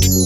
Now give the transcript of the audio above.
Thank you.